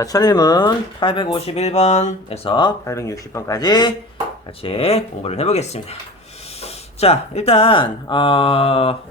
자, 천일문 851번에서 860번까지 같이 공부를 해보겠습니다. 자, 일단, 어,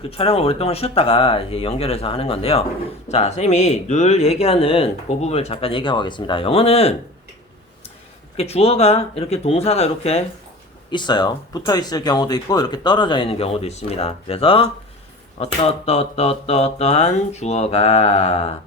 그 촬영을 오랫동안 쉬었다가 이제 연결해서 하는 건데요. 자, 선생님이 늘 얘기하는 그 부분을 잠깐 얘기하고 가겠습니다. 영어는 이렇게 주어가 이렇게 동사가 이렇게 있어요. 붙어 있을 경우도 있고 이렇게 떨어져 있는 경우도 있습니다. 그래서 어떠어떠어떠어떠어떠한 주어가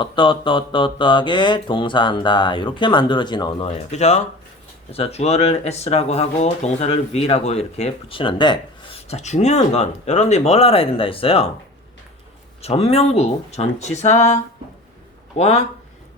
어떠어떠어떠어떠하게 동사한다. 이렇게 만들어진 언어예요. 그죠? 그래서 주어를 s라고 하고 동사를 v라고 이렇게 붙이는데 자 중요한 건 여러분들이 뭘 알아야 된다 했어요. 전명구 전치사와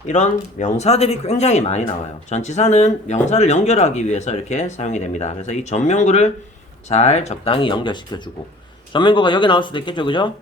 이런 명사들이 굉장히 많이 나와요. 전치사는 명사를 연결하기 위해서 이렇게 사용이 됩니다. 그래서 이 전명구를 잘 적당히 연결시켜주고 전명구가 여기 나올 수도 있겠죠, 그죠?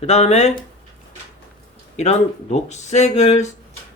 그 다음에 이런 녹색을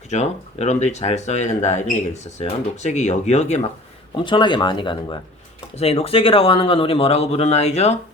그죠? 여러분들이 잘 써야 된다 이런 얘기가 있었어요. 녹색이 여기 여기에 막 엄청나게 많이 가는 거야. 그래서 이 녹색이라고 하는 건 우리 뭐라고 부르는 아이죠?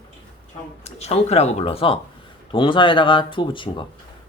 청크 라고 불러서 동사에다가 to 붙인 거,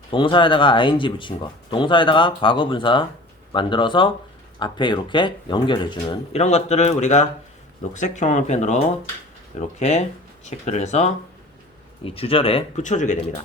동사에다가 ing 붙인 거, 동사에다가 과거 분사 만들어서 앞에 이렇게 연결해주는 이런 것들을 우리가 녹색 형광펜으로 이렇게 체크를 해서 이 주절에 붙여주게 됩니다.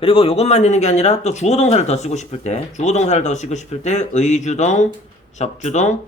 그리고 이것만 있는 게 아니라 또 주어 동사를 더 쓰고 싶을 때, 주어 동사를 더 쓰고 싶을 때 의주동, 접주동,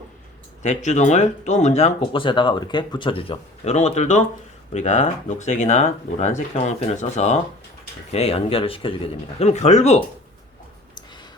대주동을 또 문장 곳곳에다가 이렇게 붙여주죠. 이런 것들도 우리가 녹색이나 노란색 형광펜을 써서 이렇게 연결을 시켜주게 됩니다. 그럼 결국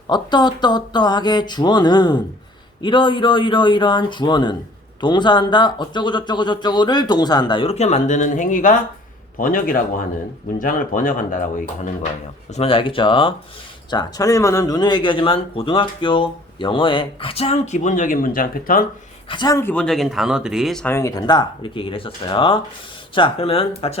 어떠어떠어떠하게 주어는 이러이러이러이러한 주어는 동사한다 어쩌고 저쩌고 저쩌고를 동사한다 이렇게 만드는 행위가 번역이라고 하는 문장을 번역한다라고 얘기하는 거예요. 무슨 말인지 알겠죠? 자, 천일문은 누누 얘기하지만 고등학교 영어의 가장 기본적인 문장 패턴, 가장 기본적인 단어들이 사용이 된다 이렇게 얘기를 했었어요. 자, 그러면 같이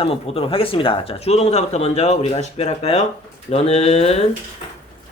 한번 보도록 하겠습니다. 자, 주어 동사부터 먼저 우리가 식별할까요? 너는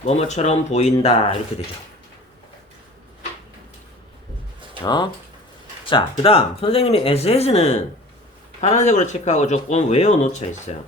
뭐뭐처럼 보인다 이렇게 되죠. 어? 자, 그 다음 선생님이 as as는 파란색으로 체크하고 조금 외워놓쳐 있어요.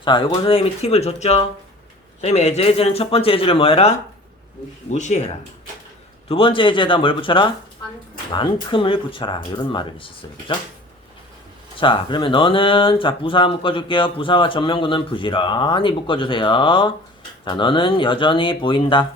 자, 요거 선생님이 팁을 줬죠? 선생님이 as as는 첫 번째 as를 뭐 해라? 무시 해라. 두 번째 as에다 뭘 붙여라? 만큼 을 붙여라. 이런 말을 했었어요. 그죠? 자, 그러면 너는, 자, 부사 묶어줄게요. 부사와 전명구는 부지런히 묶어주세요. 자, 너는 여전히 보인다.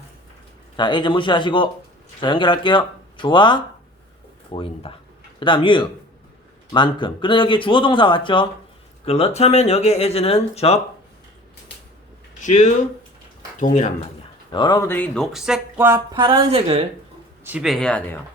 자, as 무시하시고, 자, 연결할게요. 좋아? 보인다. 그 다음, you. 만큼. 그럼 여기 주어 동사 왔죠? 그렇다면 여기 as는 접, 주, 동이란 말이야. 여러분들이 녹색과 파란색을 지배해야 돼요.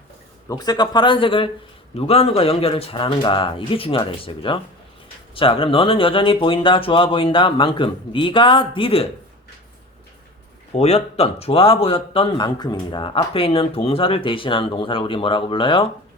녹색과 파란색을 누가 누가 연결을 잘하는가 이게 중요하다 했어요. 그죠? 자, 그럼 너는 여전히 보인다, 좋아 보인다 만큼 네가 did 보였던, 좋아 보였던 만큼입니다. 앞에 있는 동사를 대신하는 동사를 우리 뭐라고 불러요?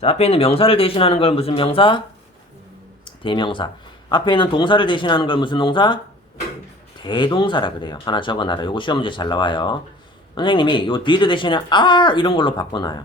자, 앞에 있는 명사를 대신하는 걸 무슨 명사? 대명사. 앞에 있는 동사를 대신하는 걸 무슨 동사? 대동사라 그래요. 하나 적어놔라. 요거 시험 문제 잘 나와요. 선생님이 요 did 대신에 are 이런 걸로 바꿔놔요.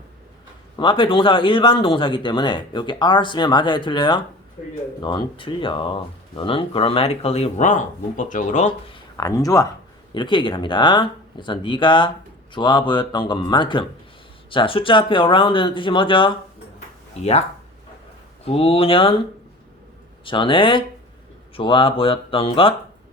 그럼 앞에 동사가 일반 동사기 때문에 여기 are 쓰면 맞아요, 틀려요? 틀려요. 넌 틀려. 너는 grammatically wrong. 문법적으로 안 좋아. 이렇게 얘기를 합니다. 그래서 네가 좋아 보였던 것만큼. 자, 숫자 앞에 around는 뜻이 뭐죠? 약 9년 전에 좋아 보였던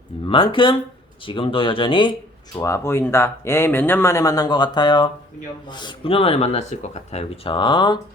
것만큼 지금도 여전히 좋아 보인다. 예, 몇 년 만에 만난 것 같아요? 9년 만에. 9년 만에 만났을 것 같아요. 그쵸?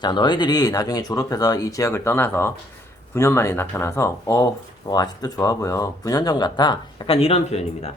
자, 너희들이 나중에 졸업해서 이 지역을 떠나서 9년 만에 나타나서, 어, 어, 아직도 좋아 보여. 9년 전 같아. 약간 이런 표현입니다.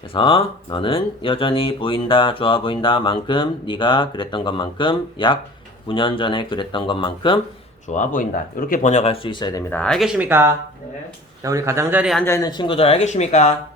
그래서 너는 여전히 보인다, 좋아 보인다 만큼 네가 그랬던 것만큼 약 9년 전에 그랬던 것만큼 좋아 보인다. 이렇게 번역할 수 있어야 됩니다. 알겠습니까? 네. 자, 우리 가장자리에 앉아있는 친구들 알겠습니까?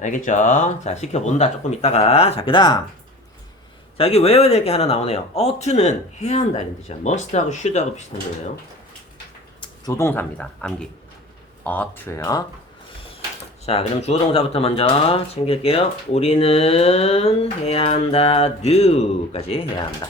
알겠죠? 자, 시켜본다. 조금 있다가. 자, 그 다음. 자, 여기 외워야 될 게 하나 나오네요. ough는 해야 한다. 이런 뜻이야. must하고 should하고 비슷한 거예요. 조동사입니다. 암기. ough트예요. 자, 그럼 주어 동사부터 먼저 챙길게요. 우리는 해야 한다. do까지 해야 한다.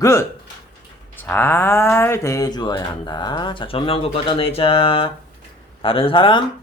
Good. 잘 대해주어야 한다. 자, 전명구 걷어내자. 다른 사람에게.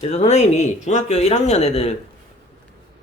그래서 선생님이 중학교 1학년 애들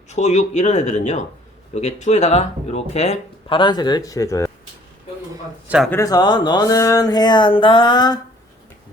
초6 이런 애들은요. 요게 2에다가 이렇게 파란색을 칠해줘요. 자, 그래서 너는 해야 한다.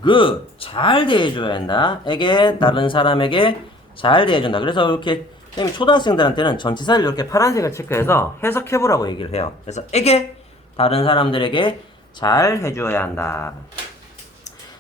good. 잘 대해줘야 한다. 에게, 다른 사람에게 잘 대해준다. 그래서 이렇게 선생님이 초등학생들한테는 전치사를 이렇게 파란색을 체크해서 해석해보라고 얘기를 해요. 그래서 에게, 다른 사람들에게 잘 해줘야 한다.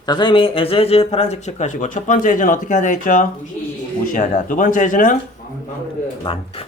자, 선생님이 as, as 파란색 체크하시고 첫 번째 as는 어떻게 하자 했죠? 무시. 무시하자. 두 번째 as는. 만큼.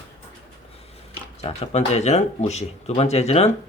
자, 첫 번째 해즈는 무시. 두 번째 해즈는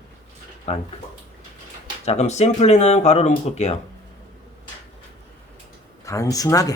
만큼. 자, 그럼 simply는 괄호로 묶을게요. 단순하게,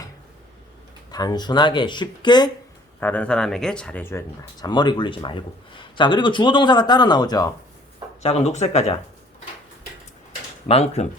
단순하게, 쉽게 다른 사람에게 잘해줘야 된다. 잔머리 굴리지 말고. 자, 그리고 주어 동사가 따라 나오죠. 자, 그럼 녹색 가자. 만큼.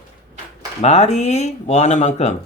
말이 뭐 하는 만큼?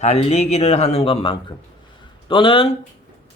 달리기를 하는 것만큼. 또는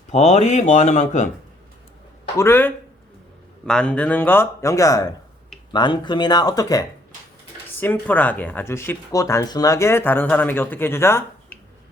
벌이 뭐 하는 만큼? 꿀을 만드는 것 연결 만큼이나 어떻게 심플하게 아주 쉽고 단순하게 다른 사람에게 어떻게 해주자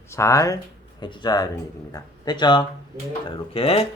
잘 해주자 이런 얘기입니다 됐죠 네. 자 이렇게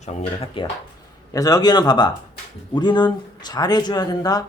정리를 할게요 그래서 여기는 봐봐 우리는 잘 해줘야 된다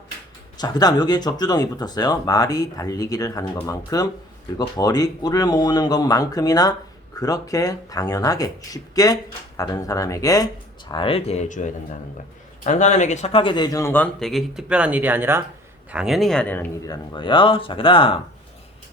자 그 다음 여기에 접주동이 붙었어요 말이 달리기를 하는 것만큼 그리고 벌이 꿀을 모으는 것만큼이나 그렇게 당연하게 쉽게 다른 사람에게 잘 대해줘야 된다는 거예요. 다른 사람에게 착하게 대해주는 건 되게 특별한 일이 아니라 당연히 해야 되는 일이라는 거예요. 자, 그 다음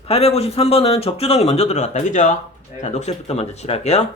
853번은 접주동이 먼저 들어갔다. 그죠? 네. 자, 녹색부터 먼저 칠할게요.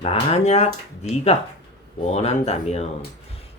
만약 네가 원한다면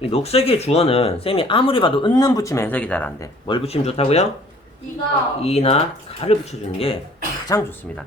이 녹색의 주어는 쌤이 아무리 봐도 은는 붙이면 해석이 잘 안 돼. 뭘 붙이면 좋다고요? 이가 이나 가를 붙여주는 게 가장 좋습니다.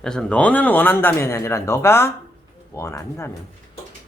그래서 너는 원한다면이 아니라 너가 원한다면.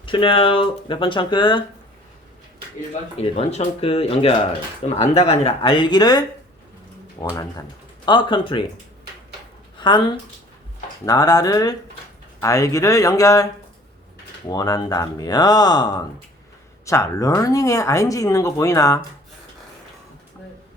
To know 몇번 청크? 1번. 1번 청크 연결. 그럼 안다가 아니라 알기를 원한다면. A country. 한 나라를 알기를 연결 원한다면. 자, learning에 ing 있는 거 보이나?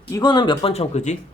이거는 몇 번 청크지?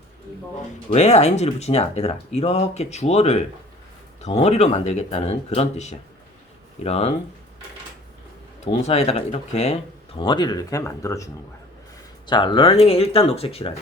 왜 ing를 붙이냐? 얘들아, 이렇게 주어를 덩어리로 만들겠다는 그런 뜻이야. 이런 동사에다가 이렇게 덩어리를 이렇게 만들어 주는 거야. 자, learning에 일단 녹색 칠하자.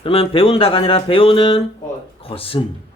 그러면 배운다가 아니라 배우는 것. 것은.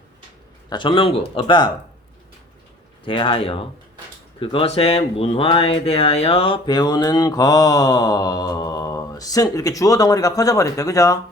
자, 전명구, about. 대하여. 그것의 문화에 대하여 배우는 것은. 이렇게 주어 덩어리가 커져버렸대, 그죠?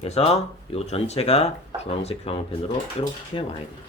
그래서 요 전체가 주황색 교황펜으로 이렇게 와야 됩니다.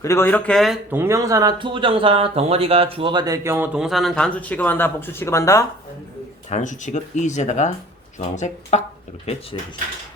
그리고 이렇게 동명사나 투부정사 덩어리가 주어가 될 경우 동사는 단수 취급한다, 복수 취급한다? 단수 취급 is에다가 주황색 빡 이렇게 칠해주세요.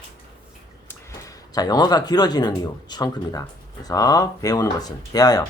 자, 영어가 길어지는 이유 청크입니다. 그래서 배우는 것은 대하여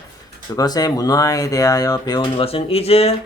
그것의 문화에 대하여 배우는 것은 is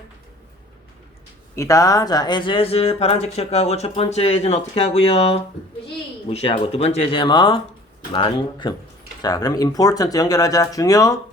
이다. 자, as as 파란색 체크하고 첫 번째 as는 어떻게 하고요? 무시 무시하고 두 번째 제 뭐? 만큼. 자, 그럼 important 연결하자. 중요하다.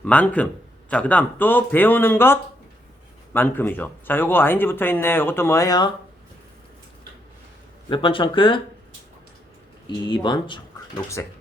만큼. 자, 그다음 또 배우는 것 만큼이죠. 자, 요거 ing 붙어 있네. 요것도 뭐예요? 몇 번 청크? 2번 청크. 녹색.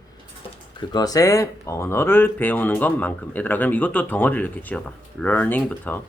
그것의 언어를 배우는 것만큼. 얘들아, 그럼 이것도 덩어리를 이렇게 지어봐. learning부터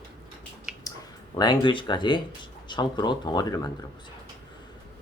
language까지 청크로 덩어리를 만들어 보세요.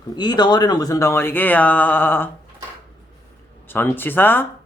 그럼 이 덩어리는 무슨 덩어리게요? 전치사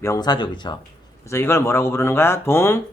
명사죠, 그쵸? 그래서 이걸 뭐라고 부르는 거야? 동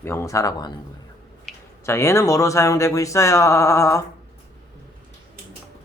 명사라고 하는 거예요. 자, 얘는 뭐로 사용되고 있어요?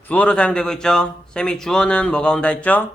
주어로 사용되고 있죠? 쌤이 주어는 뭐가 온다 했죠?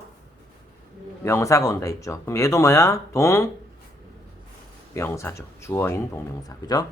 명사가 온다 했죠. 그럼 얘도 뭐야? 동 명사죠. 주어인 동명사. 그죠?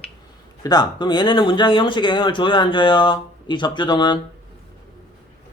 그 다음, 그럼 얘네는 문장의 형식에 영향을 줘요, 안 줘요? 이 접주동은?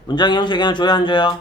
문장의 형식에 영향을 줘요, 안 줘요?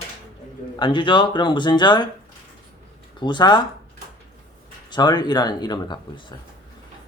안 주죠? 그러면 무슨 절? 부사 절이라는 이름을 갖고 있어요.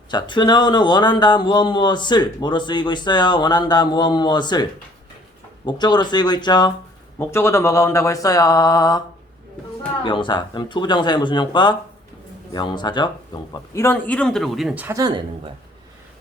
자, to know는 원한다 무엇 무엇을 뭐로 쓰이고 있어요? 원한다 무엇 무엇을 목적으로 쓰이고 있죠? 목적어도 뭐가 온다고 했어요? 명사. 그럼 투부정사의 무슨 용법? 명사적 용법. 이런 이름들을 우리는 찾아내는 거야.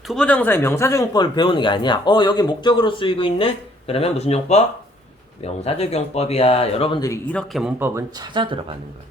투부정사의 명사적 용법을 배우는 게 아니야. 어, 여기 목적으로 쓰이고 있네? 그러면 무슨 용법? 명사적 용법이야. 여러분들이 이렇게 문법은 찾아 들어가는 거예요.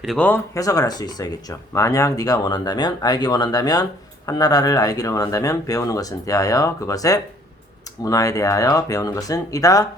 그리고 해석을 할 수 있어야겠죠. 만약 네가 원한다면 알기 원한다면 한 나라를 알기를 원한다면 배우는 것은 대하여 그것의 문화에 대하여 배우는 것은 이다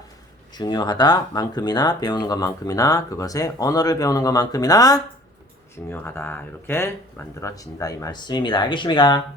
중요하다 만큼이나 배우는 것만큼이나 그것의 언어를 배우는 것만큼이나 중요하다 이렇게 만들어진다 이 말씀입니다. 알겠습니까?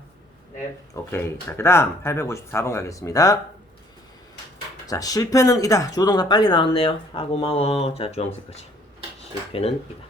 네. 오케이. 자, 그 다음 854번 가겠습니다. 자, 실패는 이다. 조동사 빨리 나왔네요. 아, 고마워. 자, 주황색까지. 실패는 이다.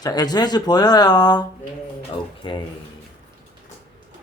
자, 에즈에즈 보여요. 네. 오케이.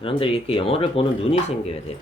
여러분들이 이렇게 영어를 보는 눈이 생겨야 돼요.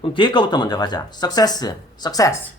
그럼 뒤에 거부터 먼저 가자. success, success.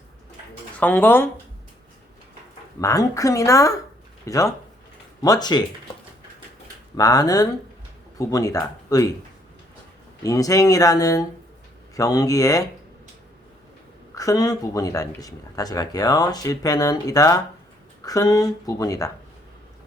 성공. 만큼이나, 그죠? much. 많은 부분이다. 의. 인생이라는 경기의 큰 부분이다. 이 뜻입니다. 다시 갈게요. 실패는 이다. 큰 부분이다.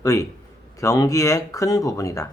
의. 경기의 큰 부분이다.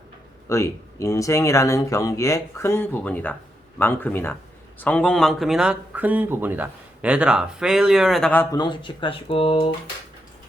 의. 인생이라는 경기의 큰 부분이다. 만큼이나. 성공만큼이나 큰 부분이다. 얘들아, failure에다가 분홍색 체크하시고,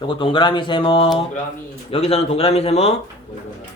요거 동그라미 세모. 동그라미 여기서는 동그라미 세모.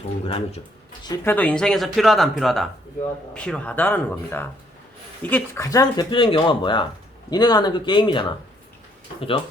동그라미죠. 실패도 인생에서 필요하다, 안 필요하다? 필요하다. 필요하다라는 겁니다. 이게 가장 대표적인 경우가 뭐야? 니네가 하는 그 게임이잖아. 그죠?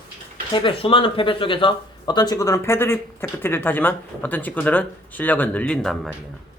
패배, 수많은 패배 속에서 어떤 친구들은 패드립 테크트리를 타지만 어떤 친구들은 실력을 늘린단 말이야.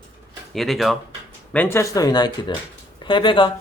이해되죠? 맨체스터 유나이티드. 패배가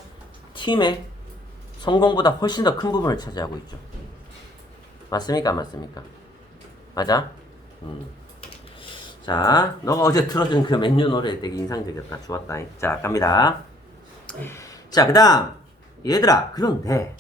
팀의 성공보다 훨씬 더 큰 부분을 차지하고 있죠. 맞습니까? 안 맞습니까? 맞아? 음. 자, 너가 어제 틀어준 그 맨유 노래 되게 인상적이었다. 좋았다. 자, 갑니다. 자, 그 다음. 얘들아, 그런데,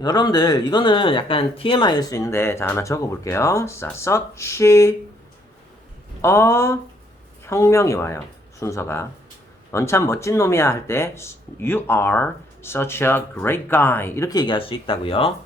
여러분들, 이거는 약간 TMI일 수 있는데, 자, 하나 적어볼게요. 자, such a 혁명이 와요. 순서가. 넌 참 멋진 놈이야 할 때, you are such a great guy. 이렇게 얘기할 수 있다고요.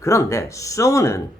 그런데, so는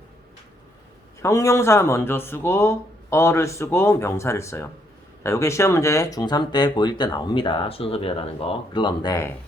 형용사 먼저 쓰고 어를 쓰고 명사를 써요. 자, 요게 시험 문제 중3 때 고1 때 나옵니다. 순서배열하는 거. 그런데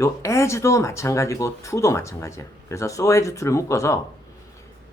요 as도 마찬가지고 to도 마찬가지야. 그래서 so as to를 묶어서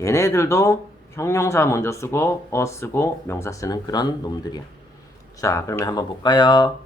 얘네들도 형용사 먼저 쓰고 어 쓰고 명사 쓰는 그런 놈들이야. 자, 그러면 한번 볼까요?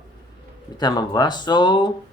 밑에 한번 봐봐. so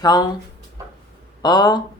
형 어,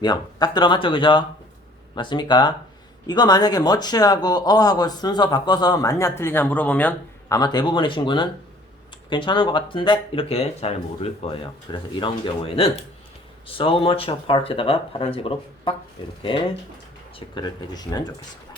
명. 딱 들어맞죠, 그죠? 맞습니까? 이거 만약에 much하고 어하고 순서 바꿔서 맞냐 틀리냐 물어보면 아마 대부분의 친구는 괜찮은 것 같은데 이렇게 잘 모를 거예요. 그래서 이런 경우에는 so much apart에다가 파란색으로 빡 이렇게 체크를 해주시면 좋겠습니다.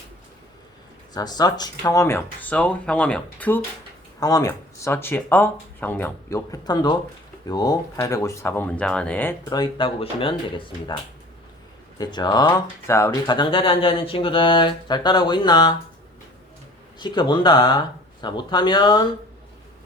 자, such 형어명, so 형어명, to 형어명, such a 혁명. 요 패턴도 요 854번 문장 안에 들어있다고 보시면 되겠습니다. 됐죠? 자, 우리 가장자리에 앉아있는 친구들 잘 따라오고 있나? 시켜본다. 자, 못하면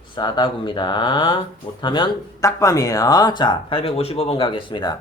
싸다구입니다. 못하면 딱밤이에요. 자, 855번 가겠습니다.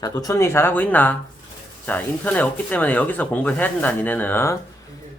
자, 도촌니 잘하고 있나? 자, 인터넷 없기 때문에 여기서 공부해야 된다, 니네는.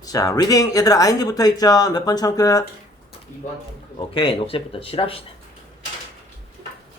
자, 리딩. 얘들아, ING 붙어 있죠? 몇 번 청크? 2번 청크. 오케이, 녹색부터 칠합시다.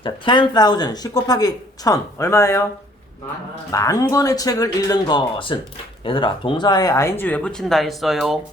자, 10,000. 10 곱하기 1000. 얼마예요? 만. 만 권의 책을 읽는 것은 얘들아 동사에 ing 왜 붙인다 했어요?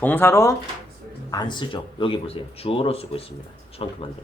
동사로 안 쓰죠. 여기 보세요. 주어로 쓰고 있습니다. 청크 만들어.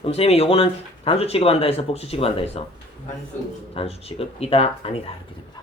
그럼 쌤이 요거는 단수 취급한다 해서 복수 취급한다 해서 한수. 단수 취급이다 아니다 이렇게 됩니다.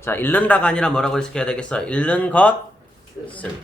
자 읽는다가 아니라 뭐라고 해석해야 되겠어? 읽는 것은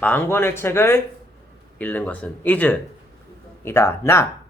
만 권의 책을 읽는 것은 is 이다 not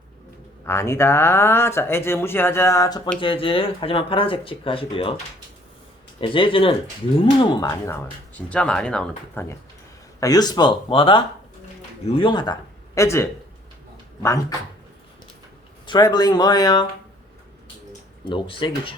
아니다. 자, as 무시하자. 첫 번째 as. 하지만 파란색 체크하시고요. as, as는 너무너무 많이 나와요. 진짜 많이 나오는 패턴이야. 자, useful. 뭐하다? 유용하다. as. 만큼. traveling 뭐예요? 녹색이죠.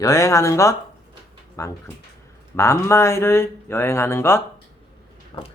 여행하는 것? 만큼. 만 마일을 여행하는 것? 만큼.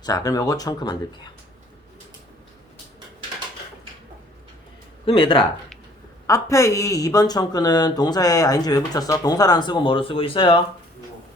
자, 그럼 요거 청크 만들게요. 그럼 얘들아 앞에 이 2번 청크는 동사에 ing 왜 붙였어? 동사를 안 쓰고 뭐로 쓰고 있어요?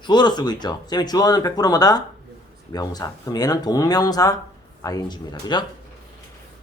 주어로 쓰고 있죠 쌤이 주어는 100% 뭐다? 명사 그럼 얘는 동명사 ing입니다 그죠?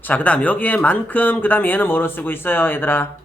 자, 그 다음 여기에 만큼, 그 다음 얘는 뭐로 쓰고 있어요, 얘들아?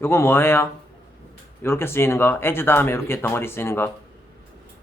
요거 뭐예요? 요렇게 쓰이는 거. as 다음에 요렇게 덩어리 쓰이는 거.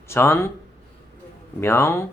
전, 명,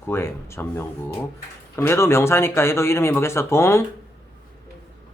구예요. 전명구. 그럼 얘도 명사니까 얘도 이름이 뭐겠어? 동,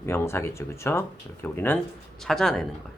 명사겠죠. 그쵸? 이렇게 우리는 찾아내는 거야.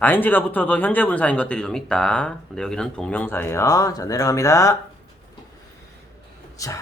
ing가 붙어도 현재 분사인 것들이 좀 있다. 근데 여기는 동명사예요. 자, 내려갑니다. 자,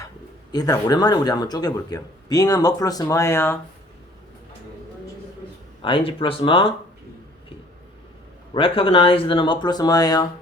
얘들아, 오랜만에 우리 한번 쪼개볼게요. being은 뭐 플러스 뭐예요? Ing 플러스 뭐? P. recognized는 뭐 플러스 뭐예요?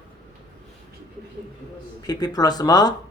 pp 플러스 뭐?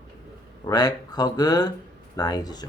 recognize죠.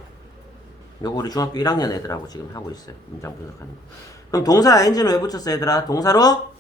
요거 우리 중학교 1학년 애들하고 지금 하고 있어요. 문장 분석하는 거. 그럼 동사 ing는 왜 붙였어, 얘들아? 동사로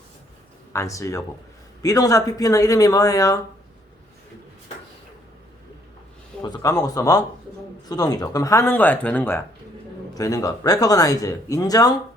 안 쓰려고. 비동사 pp는 이름이 뭐예요? 벌써 까먹었어, 뭐? 수동이죠. 그럼 하는 거야, 되는 거야? 되는 것. recognize, 인정,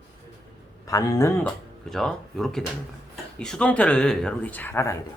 받는 것. 그죠? 요렇게 되는 거야. 이 수동태를 여러분들이 잘 알아야 돼요.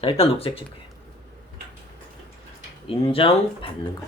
자, 일단 녹색 체크해. 인정, 받는 것.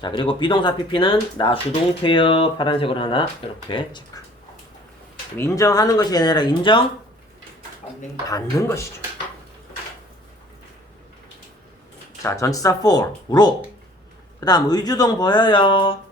자, 그리고 비동사 pp는 나 수동태여 파란색으로 하나 이렇게 체크. 인정하는 것이 아니라 인정, 받는 거. 받는 것이죠. 자, 전치사 for, 로. 그 다음 의주동 보여요.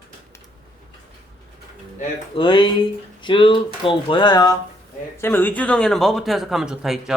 네. 의주동 보여요. 네. 쌤이 의주동에는 뭐부터 해석하면 좋다 했죠?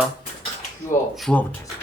주어. 주어부터 해석.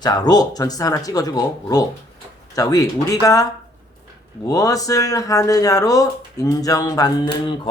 자, 로. 전치사 하나 찍어주고, 로. 자, 위. 우리가 무엇을 하느냐로 인정받는 것은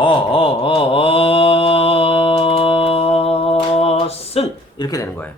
이렇게 되는 거예요.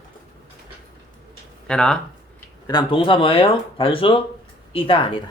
되나? 그 다음 동사 뭐예요? 단수? 이다 아니다.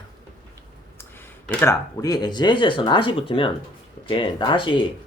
얘들아, 우리 as as에서 not이 붙으면 이렇게 not이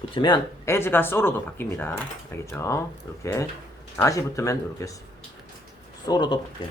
붙으면 as가 so로도 바뀝니다. 알겠죠? 이렇게 not이 붙으면 이렇게 so로도 바뀌어요.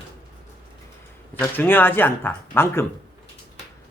자, 중요하지 않다. 만큼.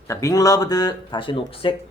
자, being loved 다시 녹색.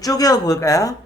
쪼개어 볼까요?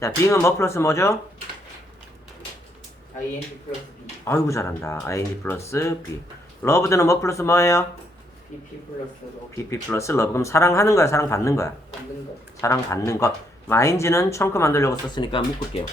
자, being은 뭐 플러스 뭐죠? ing 플러스 b. 아이고 잘한다. ing 플러스 b. loved는 뭐 플러스 뭐예요? 플러스 로. pp 플러스 love. 그럼 사랑하는 거야, 사랑 받는 거야? 받는 거. 사랑 받는 것. ing는 청크 만들려고 썼으니까 묶을게요.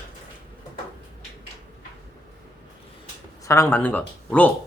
사랑 받는 것. 로.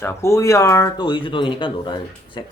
자, who we are 또 의주동이니까 노란색.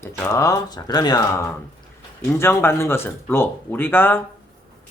됐죠? 자, 그러면 인정받는 것은 로. 우리가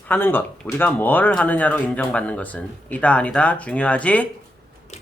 하는 것. 우리가 뭘 하느냐로 인정받는 것은 이다 아니다 중요하지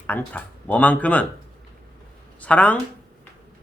않다. 뭐만큼은 사랑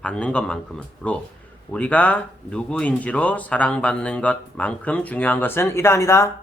받는 것만큼은 로 우리가 누구인지로 사랑받는 것만큼 중요한 것은 이다 아니다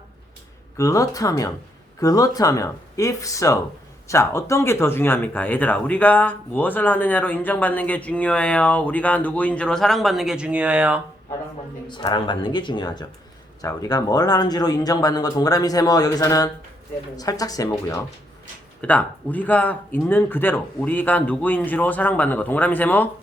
그렇다면 그렇다면 if so 자 어떤 게 더 중요합니까 얘들아 우리가 무엇을 하느냐로 인정받는 게 중요해요 우리가 누구인지로 사랑받는 게 중요해요 사랑받는 거. 사랑받는 게 중요하죠 자 우리가 뭘 하는지로 인정받는 거 동그라미 세모 여기서는. 살짝 세모고요. 그 다음 우리가 있는 그대로 우리가 누구인지로 사랑받는 거 동그라미 세모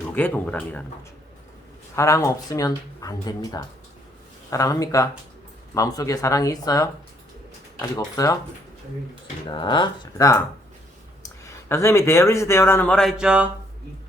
요게 동그라미라는 거죠. 사랑 없으면 안 됩니다. 사랑합니까? 마음속에 사랑이 있어요? 아직 없어요? 없습니다. 자, 그 다음 자, 선생님이 there is there라는 뭐라 했죠?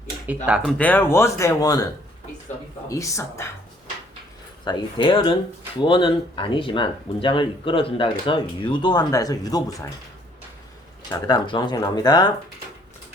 있- 있다. 그럼 there was there. 있어. 있었다. 자, 이 대열은 주어는 아니지만 문장을 이끌어준다 그래서 유도한다 해서 유도부사예요. 자, 그 다음 주황색 나옵니다.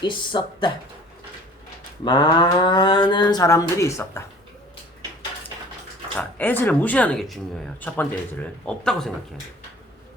있었다. 많은 사람들이 있었다. 자, as를 무시하는 게 중요해요. 첫 번째 as를. 없다고 생각해야 돼요.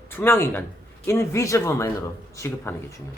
투명 인간, invisible man으로 취급하는 게 중요해요.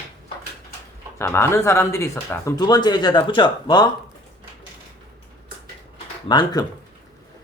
자, 많은 사람들이 있었다. 그럼 두 번째 as에다 붙여. 뭐? 만큼.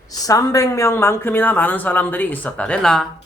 300명만큼이나 많은 사람들이 있었다. 됐나?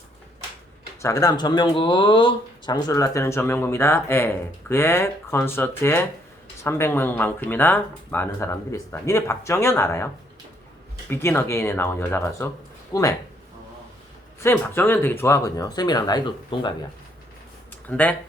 자, 그 다음 전명구. 장수를 나타내는 전명구입니다. 에, 그의 콘서트에 300명만큼이나 많은 사람들이 있었다. 니네 박정현 알아요? 비긴 어게인에 나온 여자 가수? 꿈에. 쌤 박정현 되게 좋아하거든요. 쌤이랑 나이도 동갑이야. 근데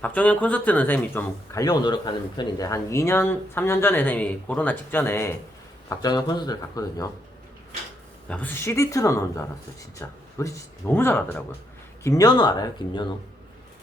박정현 콘서트는 쌤이 좀 가려고 노력하는 편인데 한 2년, 3년 전에 쌤이 코로나 직전에 박정현 콘서트를 갔거든요. 야 무슨 CD 틀어놓은 줄 알았어요 진짜 진- 너무 잘하더라고요 김연우 알아요 김연우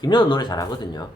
김연우 노래 잘하거든요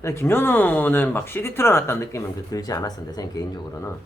근데 김현우는 막 CD 틀어놨다는 느낌은 그 들지 않았었는데 선생님 개인적으로는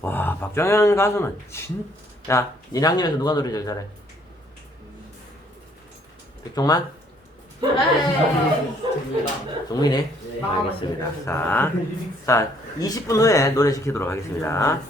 와 박정현 가수는 진짜 니네 학년에서 누가 노래 제일 잘해? 백종만? 동민이? 알겠습니다. 자, 자 20분 후에 노래 시키도록 하겠습니다.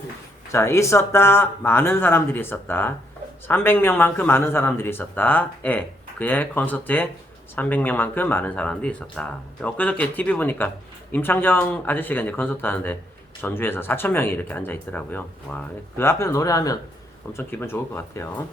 자, 있었다. 많은 사람들이 있었다. 300명만큼 많은 사람들이 있었다. 에, 그의 콘서트에 300명만큼 많은 사람들이 있었다. 엊그저께 TV 보니까 임창정 아저씨가 이제 콘서트 하는데 전주에서 4,000명이 이렇게 앉아 있더라고요. 와, 그 앞에서 노래하면 엄청 기분 좋을 것 같아요.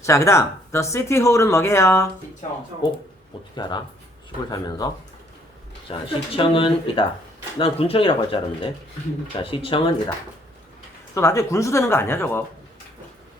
자, 그 다음, The City Hall은 뭐게요? 시청. 어? 어떻게 알아? 시골 살면서? 자, 시청은 이다. 난 군청이라고 할 줄 알았는데. 자, 시청은 이다. 저 나중에 군수 되는 거 아니야, 저거?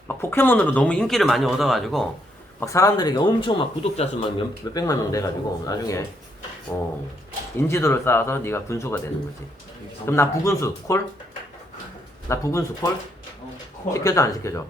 막 포켓몬으로 너무 인기를 많이 얻어가지고, 막 사람들에게 엄청 막 구독자 수막 몇, 몇백만 명 돼가지고, 나중에, 어, 인지도를 쌓아서 네가 군수가 되는 거지. 그럼 나 부군수, 콜? 나 부군수, 콜? 시켜줘, 안 시켜줘?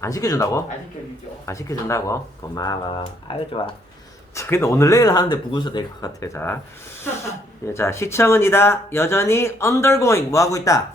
안 시켜준다고? 안 시켜주죠. 안 시켜준다고? 고마워. 아유, 좋아. 자, 근데 오늘 내일 하는데 부구서 될것 같아, 자. 예, 자, 시청은 이다. 여전히 undergoing. 뭐 하고 있다?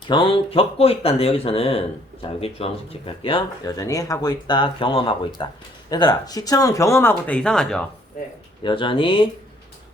경, 겪고 있다인데, 여기서는. 자, 여기 주황색 체크할게요. 여전히 하고 있다. 경험하고 있다. 얘들아, 시청은 경험하고 있다. 이상하죠? 네. 여전히.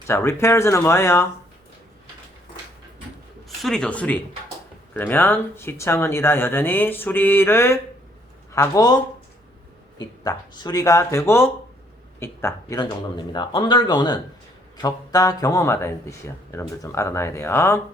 자, repairs는 뭐예요? 수리죠, 수리. 그러면 시청은 이다. 여전히 수리를 하고 있다. 수리가 되고 있다. 이런 정도면 됩니다. undergo는 겪다, 경험하다 이런 뜻이야. 여러분들 좀 알아놔야 돼요.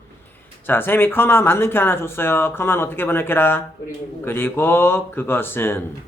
자, 쌤이 커마 맞는 게 하나 줬어요. 커마는 어떻게 보낼게라? 그리고 그리고 그것은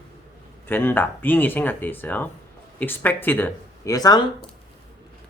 된다. being이 생략돼 있어요. expected 예상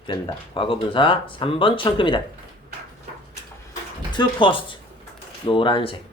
된다. 과거분사 3번 청금이다. to cost 노란색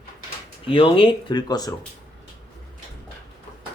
비용이 들 것으로.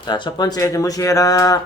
자, 첫 번째 무시해라.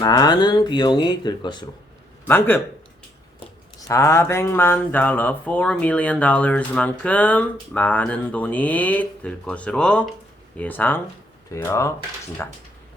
많은 비용이 들 것으로. 만큼 400만 달러, 4 million dollars만큼 많은 돈이 들 것으로 예상되어진다.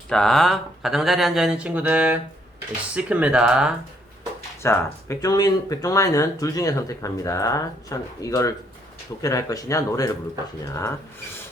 자, 가장자리에 앉아있는 친구들, 시크입니다. 자, 백종민, 백종만이는 둘 중에 선택합니다. 참, 이걸 독해를 할 것이냐, 노래를 부를 것이냐.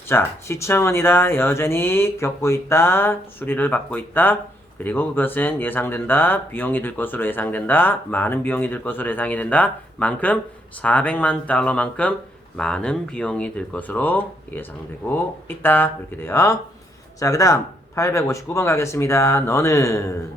자, 시청은이다. 여전히 겪고 있다. 수리를 받고 있다. 그리고 그것은 예상된다. 비용이 들 것으로 예상된다. 많은 비용이 들 것으로 예상이 된다. 만큼 400만 달러만큼 많은 비용이 들 것으로 예상되고 있다. 이렇게 돼요. 자, 그 다음 859번 가겠습니다. 너는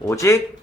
오직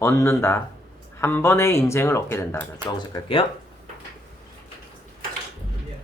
얻는다. 한 번의 인생을 얻게 된다. 자, 주황색 갈게요.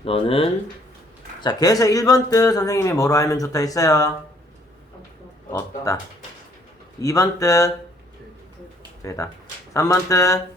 너는 자, 그래서 1번 뜻 선생님이 뭐로 알면 좋다 했어요? 얻다. 2번 뜻 되다. 3번 뜻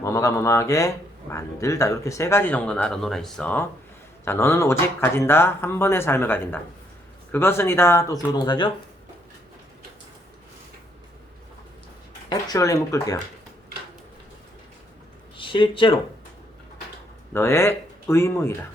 뭐뭐가 뭐뭐하게 만들다. 이렇게 세 가지 정도는 알아놓으라 있어. 자, 너는 오직 가진다. 한 번의 삶을 가진다. 그것은 이다. 또 주어 동사죠? actually 묶을게요. 실제로 너의 의무이다.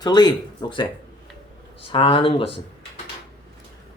to live 녹색 사는 것은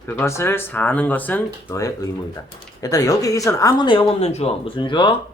그것을 사는 것은 너의 의무이다. 얘들아 여기에선 아무 내용 없는 주어 무슨 주어?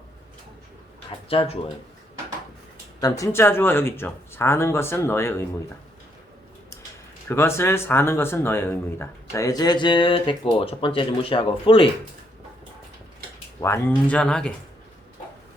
가짜 주어예요. 그다음 진짜 주어 여기 있죠. 사는 것은 너의 의무이다. 그것을 사는 것은 너의 의무이다. 자, as as 됐고 첫 번째 as 무시하고 fully 완전하게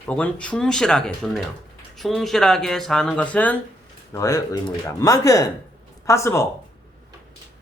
혹은 충실하게 좋네요. 충실하게 사는 것은 너의 의무이다. 만큼 possible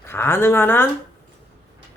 가능한 한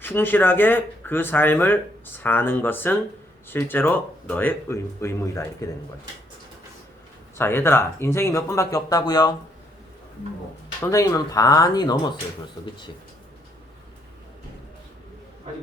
충실하게 그 삶을 사는 것은 실제로 너의 의, 의무이다. 이렇게 되는 거예요. 자 얘들아 인생이 몇 분밖에 없다고요? 선생님은 반이 넘었어요 벌써. 그치?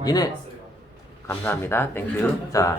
니네 감사합니다. 땡큐 자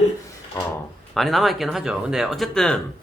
어, 많이 남아있긴 하죠. 근데 어쨌든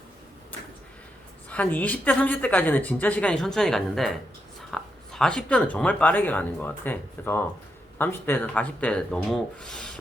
한 20대 30대까지는 진짜 시간이 천천히 갔는데 사, 40대는 정말 빠르게 가는 것 같아. 그래서 30대에서 40대 너무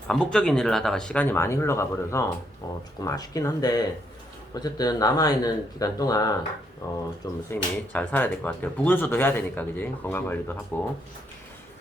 반복적인 일을 하다가 시간이 많이 흘러가 버려서 어, 조금 아쉽긴 한데 어쨌든 남아있는 기간 동안 어, 좀 선생님이 잘 살아야 될 것 같아요. 부근수도 해야 되니까 그지? 건강관리도 하고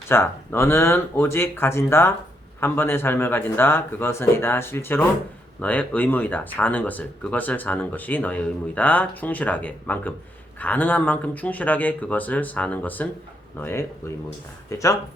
자 너는 오직 가진다 한 번의 삶을 가진다. 그것은 이다. 실제로 너의 의무이다. 사는 것을 그것을 사는 것이 너의 의무이다. 충실하게 만큼 가능한 만큼 충실하게 그것을 사는 것은 너의 의무이다. 됐죠?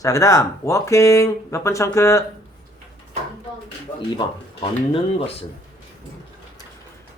자, 그 다음 walking 몇 번 청크? 2번. 2번. 걷는 것은?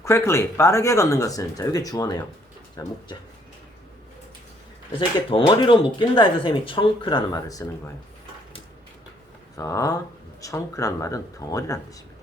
quickly 빠르게 걷는 것은? 자 이게 주어네요. 자 묶자. 그래서 이렇게 덩어리로 묶인다 해서 쌤이 청크라는 말을 쓰는 거예요. 그래서 청크라는 말은 덩어리라는 뜻입니다.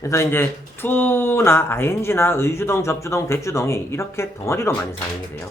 그래서 이제 to나 ing나 의주동 접주동 대주동이 이렇게 덩어리로 많이 사용이 돼요.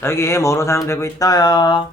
자 여기 뭐로 사용되고 있다요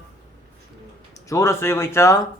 주어로 쓰이고 있죠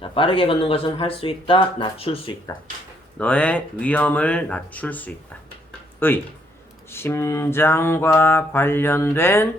자, 빠르게 걷는 것은 할 수 있다, 낮출 수 있다. 너의 위험을 낮출 수 있다. 의, 심장과 관련된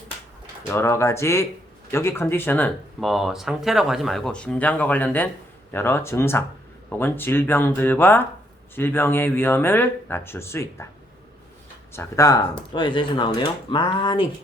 여러 가지, 여기 컨디션은 뭐 상태라고 하지 말고 심장과 관련된 여러 증상 혹은 질병들과 질병의 위험을 낮출 수 있다. 자, 그 다음 또 예제에서 나오네요. 많이.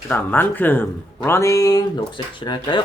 그 다음 만큼 running 녹색 칠할까요?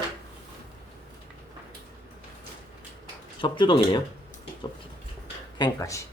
접주동이네요 접주동 행까지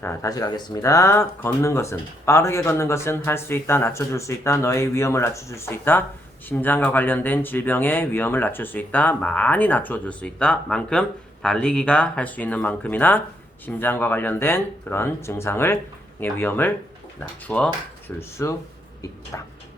자 다시 가겠습니다 걷는 것은 빠르게 걷는 것은 할 수 있다 낮춰줄 수 있다 너의 위험을 낮춰줄 수 있다 심장과 관련된 질병의 위험을 낮출 수 있다 많이 낮춰줄 수 있다 만큼 달리기가 할 수 있는 만큼이나 심장과 관련된 그런 증상을 의 위험을 낮추어 줄 수 있다.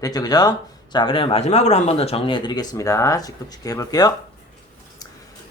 됐죠, 그죠? 자, 그러면 마지막으로 한 번 더 정리해 드리겠습니다. 씩뚝씩 해볼게요.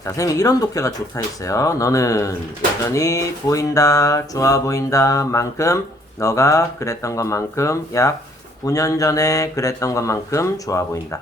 자, 선생님이 이런 독해가 좋다 했어요. 너는 여전히 보인다, 좋아 보인다, 만큼, 너가 그랬던 것만큼, 약 9년 전에 그랬던 것만큼 좋아 보인다.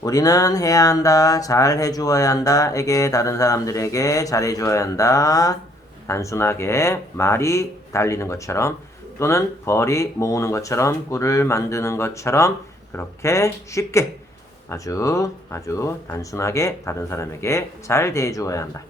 우리는 해야 한다, 잘 해주어야 한다, 에게 다른 사람들에게 잘해주어야 한다. 단순하게 말이 달리는 것처럼 또는 벌이 모으는 것처럼 꿀을 만드는 것처럼 그렇게 쉽게 아주 아주 단순하게 다른 사람에게 잘 대해주어야 한다.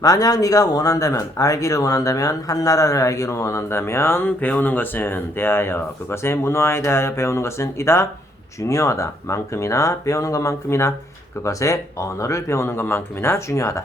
만약 네가 원한다면 알기를 원한다면 한 나라를 알기를 원한다면 배우는 것은 대하여 그것의 문화에 대하여 배우는 것은 이다. 중요하다. 만큼이나 배우는 것만큼이나 그것의 언어를 배우는 것만큼이나 중요하다.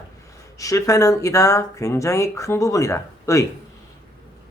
실패는 이다. 굉장히 큰 부분이다. 의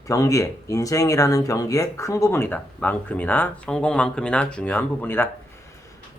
경기에 인생이라는 경기의 큰 부분이다. 만큼이나 성공만큼이나 중요한 부분이다.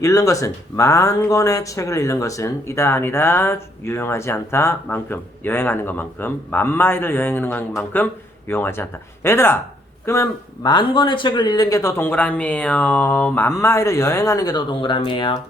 읽는 것은 만 권의 책을 읽는 것은 이다 아니다 유용하지 않다 만큼 여행하는 것만큼 만 마일을 여행하는 것만큼 유용하지 않다. 얘들아 그러면 만 권의 책을 읽는 게 더 동그라미예요. 만 마일을 여행하는 게 더 동그라미예요.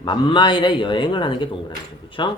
만 마일의 여행을 하는 게 동그라미죠. 그렇죠?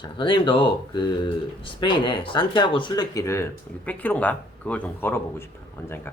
자, 선생님도 그 스페인의 산티아고 순례길을 600km인가? 그걸 좀 걸어보고 싶어요. 언젠가.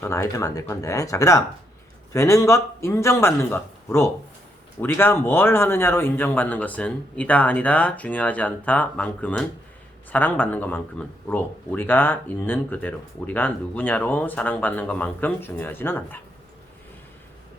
넌 아이 들면 안될 건데. 자, 그 다음. 되는 것, 인정받는 것으로 우리가 뭘 하느냐로 인정받는 것은 이다 아니다 중요하지 않다 만큼은 사랑받는 것만큼은로 우리가 있는 그대로 우리가 누구냐로 사랑받는 것만큼 중요하지는 않다.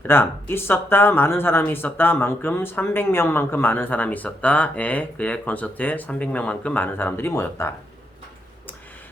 그 다음 있었다 많은 사람이 있었다 만큼 300명만큼 많은 사람이 있었다 에 그의 콘서트에 300명만큼 많은 사람들이 모였다.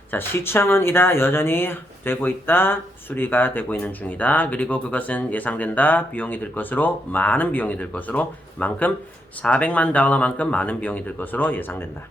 자 시청은 이다. 여전히 되고 있다. 수리가 되고 있는 중이다. 그리고 그것은 예상된다. 비용이 들 것으로 많은 비용이 들 것으로 만큼 400만 달러만큼 많은 비용이 들 것으로 예상된다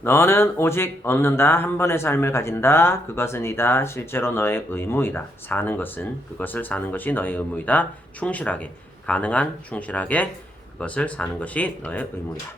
너는 오직 얻는다. 한 번의 삶을 가진다. 그것은 이다. 실제로 너의 의무이다. 사는 것은 그것을 사는 것이 너의 의무이다. 충실하게 가능한 충실하게 그것을 사는 것이 너의 의무이다.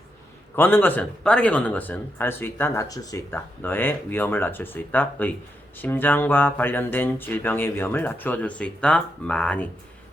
걷는 것은 빠르게 걷는 것은 할 수 있다 낮출 수 있다. 너의 위험을 낮출 수 있다. 의. 심장과 관련된 질병의 위험을 낮추어 줄 수 있다. 많이.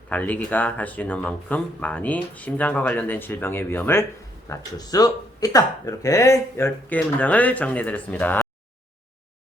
달리기가 할 수 있는 만큼 많이 심장과 관련된 질병의 위험을 낮출 수 있다. 이렇게 10개 문장을 정리해 드렸습니다.